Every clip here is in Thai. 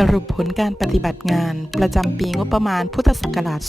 สรุปผลการปฏิบัติงาน ประจำปีงบประมาณพุทธศักราช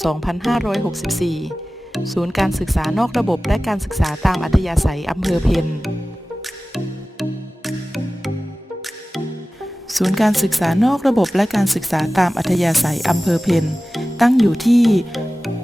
2564 ศูนย์การศึกษานอกระบบและการศึกษาตามอัธยาศัยอำเภอเพนศูนย์การศึกษานอกระบบและการศึกษาตามอัธยาศัยอำเภอเพนตั้งอยู่ที่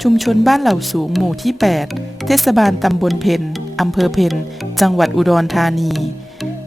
ชุมชนบ้านเหล่าสูงหมู่ที่ 8 เทศบาลตำบลเพนอำเภอเพนจังหวัดอุดรธานี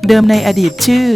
เดิมในอดีตชื่อ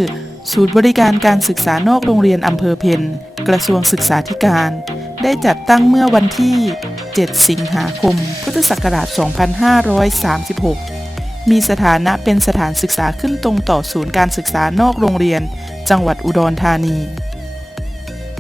ศูนย์บริการการศึกษานอกโรงเรียนอำเภอเพนกระทรวงศึกษาธิการ ได้จัดตั้งเมื่อวันที่ 7 สิงหาคม พุทธศักราช 2536 มีสถานะเป็นสถานศึกษาขึ้นตรงต่อศูนย์การศึกษานอกโรงเรียน จังหวัดอุดรธานี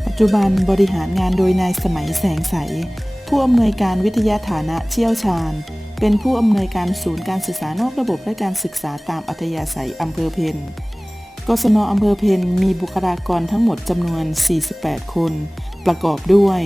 ปัจจุบันบริหารงานโดยนายสมัยแสงใส ผู้อำนวยการวิทยาฐานะเชี่ยวชาญ เป็นผู้อำนวยการศูนย์การศึกษานอกระบบและการศึกษาตามอัธยาศัยอำเภอเพน กศนอำเภอเพนมีบุคลากรทั้งหมดจำนวน 48 คน ประกอบด้วย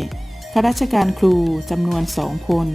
ข้าราชการครูจำนวน 2 คน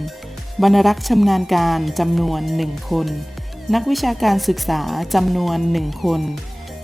บรรณรักษ์ชำนาญการจำนวน 1 คน นักวิชาการศึกษาจำนวน 1 คน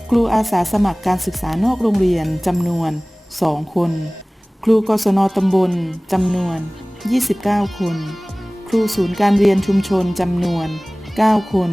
ครูอาสาสมัครการศึกษานอกโรงเรียนจำนวน 2 คน ครูกศนตำบลจำนวน 29 คน ครูศูนย์การเรียนชุมชนจำนวน 9 คน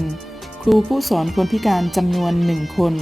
ครูผู้สอนคนพิการจำนวน 1 คน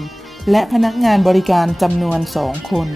และพนักงานบริการจำนวน 2 คน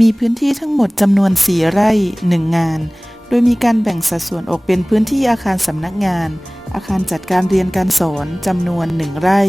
มีพื้นที่ทั้งหมดจำนวน 4 ไร่ 1 งาน โดยมีการแบ่งสัดส่วนออกเป็นพื้นที่อาคารสำนักงาน อาคารจัดการเรียนการสอนจำนวน 1 ไร่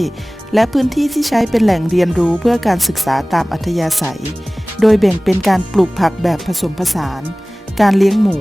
และพื้นที่ที่ใช้เป็นแหล่งเรียนรู้เพื่อการศึกษาตามอัธยาศัย โดยแบ่งเป็นการปลูกผักแบบผสมผสาน การเลี้ยงหมู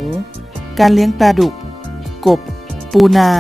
การเลี้ยงปลาดุก กบ ปูนา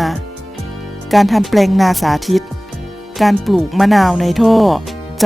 การทำแปลงนาสาธิต การปลูกมะนาวในท่อ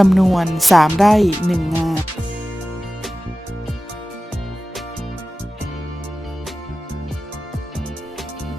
จำนวน 3 ไร่ 1 งาน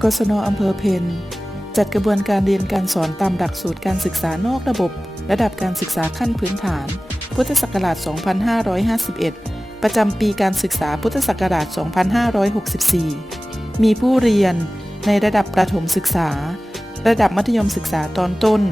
กศนอำเภอเพนจัดกระบวนการเรียนการสอนตามหลักสูตรการศึกษานอกระบบ ระดับการศึกษาขั้นพื้นฐาน พุทธศักราช 2551 ประจำปีการศึกษาพุทธศักราช 2564 มีผู้เรียนในระดับประถมศึกษา ระดับมัธยมศึกษาตอนต้น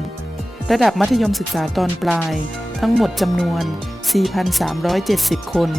ระดับมัธยมศึกษาตอนปลาย ทั้งหมดจำนวน 4,370 คน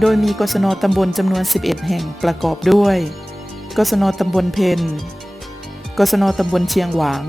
โดยมีกศนตำบลจำนวน 11 แห่งประกอบด้วย กศนตำบลเพนกศนตำบลเชียงหวาง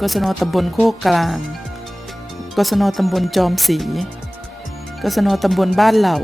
กศนตำบลโคกกลาง กศนตำบลจอมศรี กศนตำบลบ้านเหล่า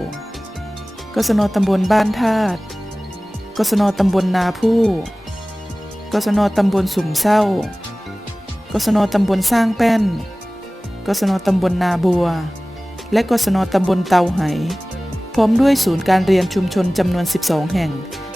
กศนตำบลบ้านธาตุกศนตำบลนาผู้ กศนตำบลสุ่มเศร้า กศนตำบลสร้างแป้น กศนตำบลนาบัว และกศนตำบลเตาไห พร้อมด้วยศูนย์การเรียนชุมชนจำนวน 12 แห่ง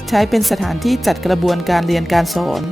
ใช้เป็นสถานที่จัดกระบวนการเรียนการสอน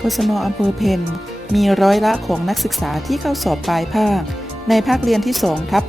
กศนอำเภอเพนมีร้อยละของนักศึกษาที่เข้าสอบปลายภาค ในภาคเรียนที่2ทับ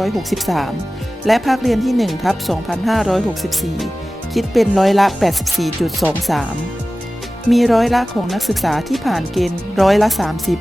2563 และภาคเรียนที่1ทับ2564 คิดเป็นร้อยละ 84.23 มีร้อยละของนักศึกษาที่ผ่านเกณฑ์ร้อยละ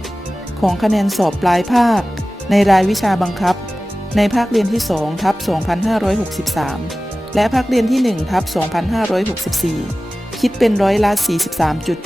30 ของคะแนนสอบปลายภาค ในรายวิชาบังคับ ในภาคเรียนที่2ทับ2563 และภาคเรียนที่1ทับ2564 คิดเป็นร้อยละ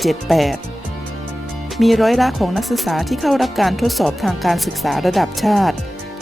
43.78 มีร้อยละของนักศึกษาที่เข้ารับการทดสอบทางการศึกษาระดับชาติ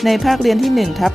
ในภาคเรียนที่1ทับ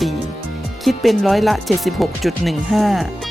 2564 คิดเป็นร้อยละ 76.15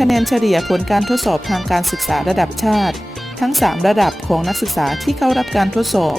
คะแนนเฉลี่ยผลการทดสอบทางการศึกษาระดับชาติ ทั้ง 3 ระดับของนักศึกษาที่เข้ารับการทดสอบ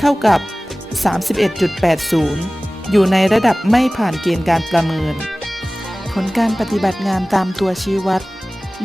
เท่ากับ 31.80 อยู่ในระดับไม่ผ่านเกณฑ์การประเมิน ผลการปฏิบัติงานตามตัวชี้วัด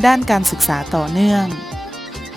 ด้านการศึกษาต่อเนื่อง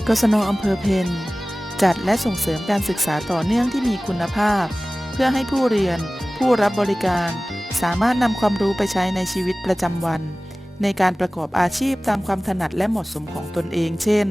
กศนอำเภอเพนจัดและส่งเสริมการศึกษาต่อเนื่องที่มีคุณภาพ เพื่อให้ผู้เรียน ผู้รับบริการ สามารถนำความรู้ไปใช้ในชีวิตประจำวัน ในการประกอบอาชีพตามความถนัดและเหมาะสมของตนเอง เช่น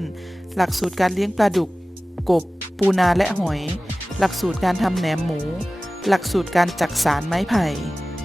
หลักสูตรการเลี้ยงปลาดุก กบ ปูนาและหอย หลักสูตรการทำแหนมหมู หลักสูตรการจักสารไม้ไผ่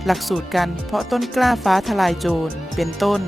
หลักสูตรการเพาะต้นกล้าฟ้าทลายโจร เป็นต้น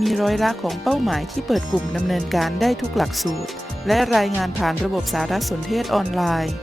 มีร้อยละของเป้าหมายที่เปิดกลุ่มดำเนินการได้ทุกหลักสูตร และรายงานผ่านระบบสารสนเทศออนไลน์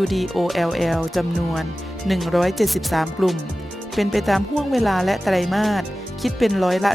UDOLL จำนวน 173 กลุ่ม เป็นไปตามห่วงเวลาและไตรมาส คิดเป็นร้อยละ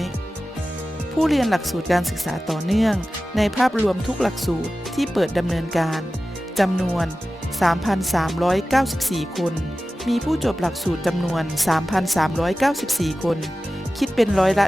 100 ผู้เรียนหลักสูตรการศึกษาต่อเนื่อง ในภาพรวมทุกหลักสูตรที่เปิดดำเนินการจำนวน 3,394 คน มีผู้จบหลักสูตรจำนวน 3,394 คน คิดเป็นร้อยละ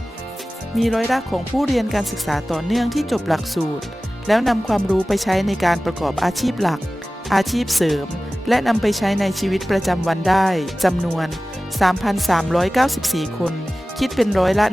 100 มีร้อยละของผู้เรียนการศึกษาต่อเนื่องที่จบหลักสูตร แล้วนำความรู้ไปใช้ในการประกอบอาชีพหลัก อาชีพเสริม และนำไปใช้ในชีวิตประจำวันได้จำนวน 3,394 คน คิดเป็นร้อยละ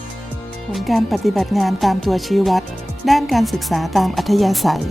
100 ผลการปฏิบัติงานตามตัวชี้วัด ด้านการศึกษาตามอัธยาศัย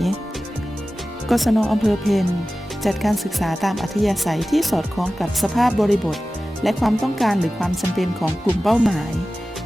กศนอำเภอเพนจัดการศึกษาตามอัธยาศัยที่สอดคล้องกับสภาพบริบท และความต้องการหรือความจำเป็นของกลุ่มเป้าหมาย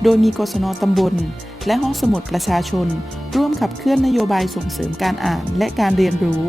โดยมีกศนตำบล และห้องสมุดประชาชน ร่วมขับเคลื่อนนโยบายส่งเสริมการอ่านและการเรียนรู้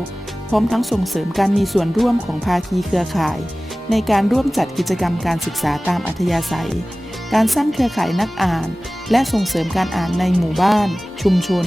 พร้อมทั้งส่งเสริมการมีส่วนร่วมของภาคีเครือข่าย ในการร่วมจัดกิจกรรมการศึกษาตามอัธยาศัย การสร้างเครือข่ายนักอ่าน และส่งเสริมการอ่านในหมู่บ้าน ชุมชน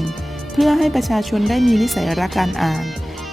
เพื่อให้ประชาชนได้มีนิสัยรักการอ่าน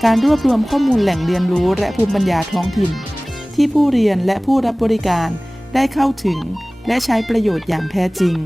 การรวบรวมข้อมูลแหล่งเรียนรู้และภูมิปัญญาท้องถิ่น ที่ผู้เรียนและผู้รับบริการได้เข้าถึง และใช้ประโยชน์อย่างแท้จริง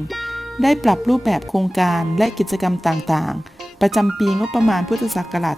ได้ปรับรูปแบบโครงการและกิจกรรมต่างๆ ประจำปีงบประมาณพุทธศักราช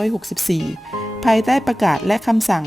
2564 ภายใต้ประกาศและคำสั่ง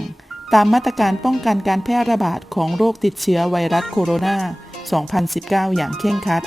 ตามมาตรการป้องกันการแพร่ระบาดของโรคติดเชื้อไวรัสโคโรนา 2019 อย่างเคร่งครัด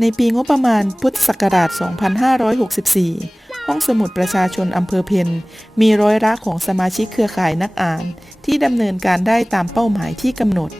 ในปีงบประมาณพุทธศักราช 2564 ห้องสมุดประชาชนอำเภอเพนมีร้อยละของสมาชิกเครือข่ายนักอ่าน ที่ดำเนินการได้ตามเป้าหมายที่กำหนด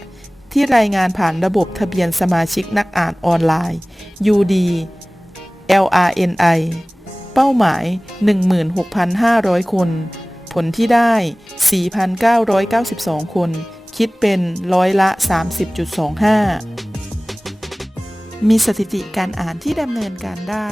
ที่รายงานผ่านระบบทะเบียนสมาชิกนักอ่านออนไลน์ UD LRNI เป้าหมาย 16,500 คน ผลที่ได้ 4,992 คน คิดเป็นร้อยละ 30.25 มีสถิติการอ่านที่ดำเนินการได้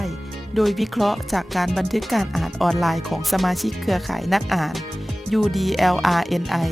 โดยวิเคราะห์จากการบันทึกการอ่านออนไลน์ของสมาชิกเครือข่ายนักอ่าน UDLRNI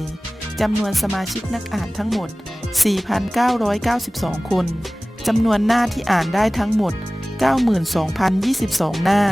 จำนวนสมาชิกนักอ่านทั้งหมด 4,992 คน จำนวนหน้าที่อ่านได้ทั้งหมด 92,022 หน้า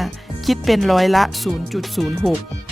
คิดเป็นร้อยละ 0.06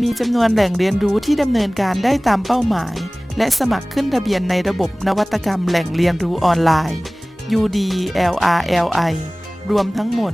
มีจำนวนแหล่งเรียนรู้ที่ดำเนินการได้ตามเป้าหมาย และสมัครขึ้นทะเบียนในระบบนวัตกรรมแหล่งเรียนรู้ออนไลน์ UDLRLI รวมทั้งหมด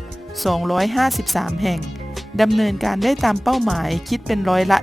253 แห่ง ดำเนินการได้ตามเป้าหมายคิดเป็นร้อยละ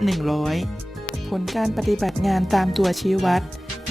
100 ผลการปฏิบัติงานตามตัวชี้วัด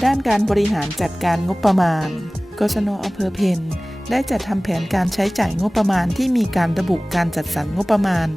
ด้านการบริหารจัดการงบประมาณ กศนอำเภอเพนได้จัดทำแผนการใช้จ่ายงบประมาณที่มีการระบุการจัดสรรงบประมาณ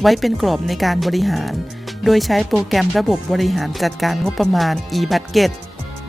ไว้เป็นกรอบในการบริหาร โดยใช้โปรแกรมระบบบริหารจัดการงบประมาณ e-budget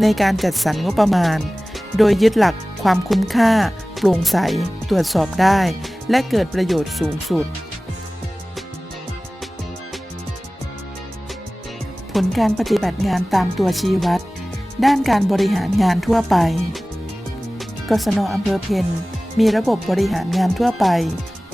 ในการจัดสรรงบประมาณ โดยยึดหลักความคุ้มค่า โปร่งใส ตรวจสอบได้ และเกิดประโยชน์สูงสุด ผลการปฏิบัติงานตามตัวชี้วัด ด้านการบริหารงานทั่วไป กศนอำเภอเพนมีระบบบริหารงานทั่วไป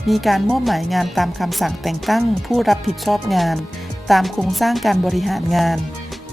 มีการมอบหมายงานตามคำสั่งแต่งตั้งผู้รับผิดชอบงาน ตามโครงสร้างการบริหารงาน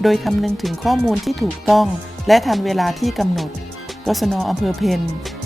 โดยคำนึงถึงข้อมูลที่ถูกต้องและทันเวลาที่กำหนดกศนอำเภอเพน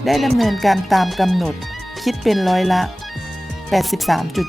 ได้ดำเนินการตามกำหนด คิดเป็นร้อยละ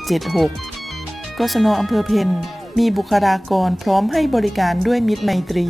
83.76กศนอำเภอเพนมีบุคลากรพร้อมให้บริการด้วยมิตรไมตรี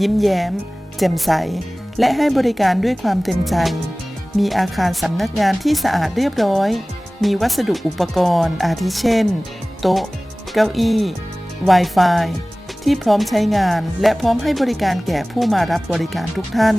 ยิ้มแย้ม แจ่มใส และให้บริการด้วยความเต็มใจ มีอาคารสำนักงานที่สะอาดเรียบร้อย มีวัสดุอุปกรณ์ อาทิเช่น โต๊ะ เก้าอี้ Wi-Fi ที่พร้อมใช้งาน และพร้อมให้บริการแก่ผู้มารับบริการทุกท่าน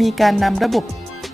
มีการนำระบบ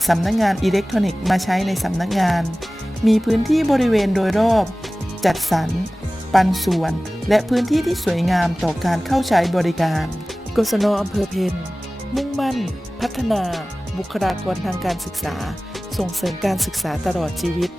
สำนักงานอิเล็กทรอนิกส์มาใช้ในสำนักงาน มีพื้นที่บริเวณโดยรอบ จัดสรร ปันส่วน และพื้นที่ที่สวยงามต่อการเข้าใช้บริการ กศนอำเภอเพนมุ่งมั่น พัฒนา บุคลากรทางการศึกษา ส่งเสริมการศึกษาตลอดชีวิต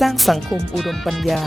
สร้างสังคมอุดมปัญญา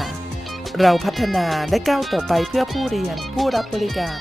เราพัฒนาและก้าวต่อไปเพื่อผู้เรียน ผู้รับบริการ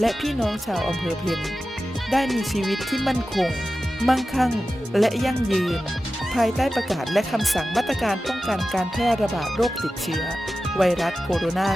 และพี่น้องชาวอำเภอเพนได้มีชีวิตที่มั่นคง มั่งคั่ง และยั่งยืน ภายใต้ประกาศและคำสั่งมาตรการป้องกันการแพร่ระบาดโรคติดเชื้อ ไวรัสโคโรนา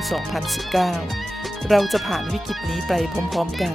2019 เราจะผ่านวิกฤตนี้ไปพร้อมๆกัน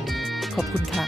ขอบคุณค่ะ